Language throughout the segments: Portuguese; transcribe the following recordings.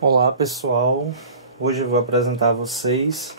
Olá pessoal, hoje eu vou apresentar a vocês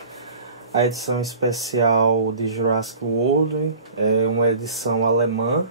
a edição especial de Jurassic World, é uma edição alemã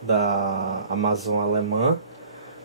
da Amazon alemã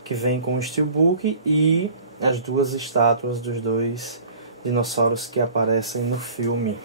que vem com o steelbook e as duas estátuas dos dois dinossauros que aparecem no filme.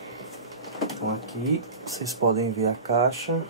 Então aqui vocês podem ver a caixa.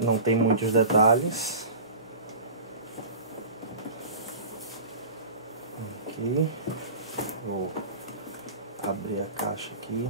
Não tem muitos detalhes. Aqui. Vou abrir a caixa aqui.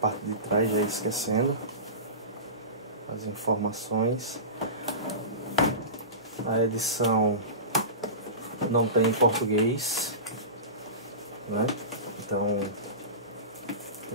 Parte de trás já esquecendo as informações. A edição não tem em português, né? Então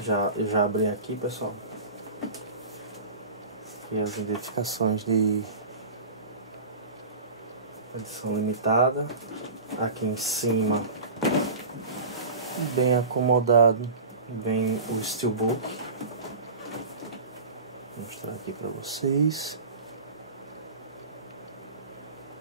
já já abri aqui, pessoal. E as identificações de edição limitada. Aqui em cima, bem acomodado, vem o steelbook. Vou mostrar aqui para vocês.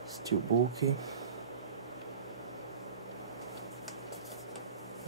Steelbook.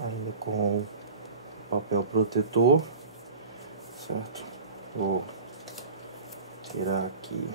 Ainda com papel protetor, certo? Vou tirar aqui.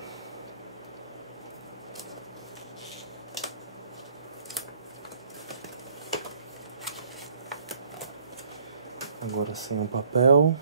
Agora sem o papel,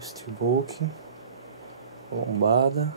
steelbook, lombada.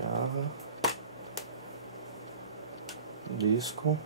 Garra, disco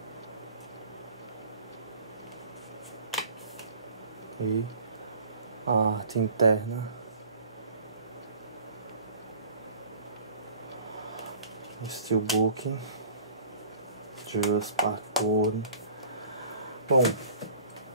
e a arte interna. Steelbook. Jurassic Park World. Bom,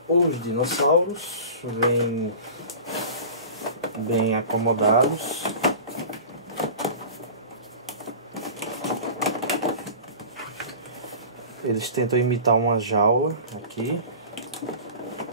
os dinossauros vêm bem acomodados. Eles tentam imitar uma jaula aqui.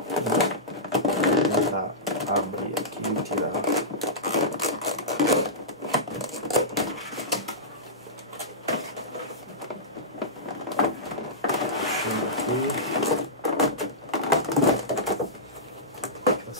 Vou tentar abrir aqui e tirar.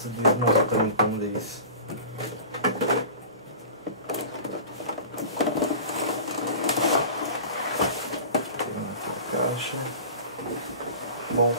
Essa desmonta um desse. caixa. Bom,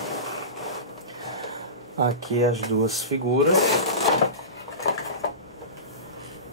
aqui as duas figuras,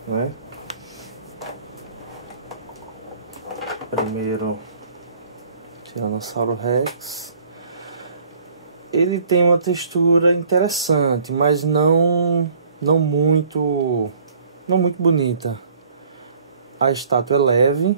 né? Primeiro Tiranossauro Rex. Ele tem uma textura interessante, mas não não muito não muito bonita. A estátua é leve.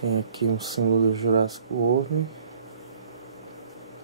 Tem aqui um símbolo do Jurassic World.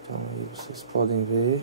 Então aí vocês podem ver.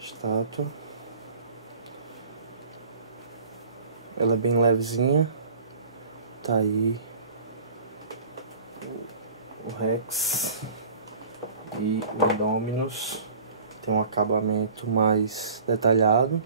Estátua. Ela é bem levezinha. Tá aí o Rex e o Indominus. Tem um acabamento mais detalhado.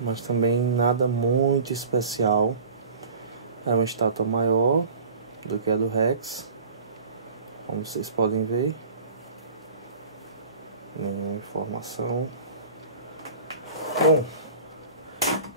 Mas também nada muito especial. É uma estátua maior do que a do Rex. Como vocês podem ver. Nenhuma informação. Bom,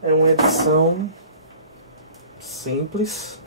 é uma edição simples,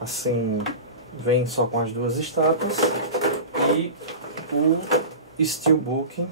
assim, vem só com as duas estátuas e o Steelbook,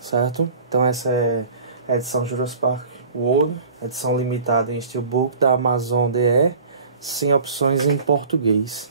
certo? Então essa é a edição Jurassic Park World, edição limitada em Steelbook da Amazon DE, sem opções em português.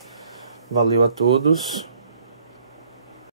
Valeu a todos.